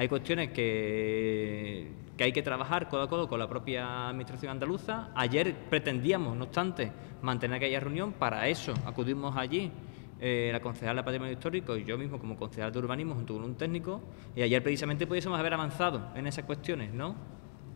Hay cuestiones que, que hay que trabajar codo a codo con la propia Administración andaluza. Ayer pretendíamos, no obstante, mantener aquella reunión. Para eso acudimos allí eh, la concejal de Patrimonio Histórico y yo mismo como concejal de Urbanismo junto con un técnico. Y ayer precisamente pudiésemos haber avanzado en esas cuestiones, ¿no?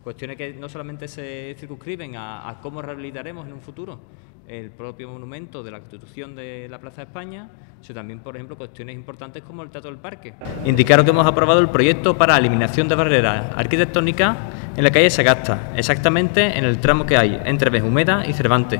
Cuestiones que no solamente se circunscriben a, cómo rehabilitaremos en un futuro el propio monumento de la Constitución de la Plaza de España, sino también, por ejemplo, cuestiones importantes como el Teatro del Parque. Indicaron que hemos aprobado el proyecto para eliminación de barreras arquitectónicas en la calle Sagasta, exactamente en el tramo que hay entre Bejumeda y Cervantes.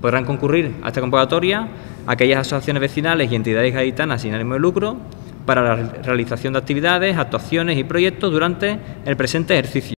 Podrán concurrir a esta convocatoria aquellas asociaciones vecinales y entidades gaditanas sin ánimo de lucro para la realización de actividades, actuaciones y proyectos durante el presente ejercicio.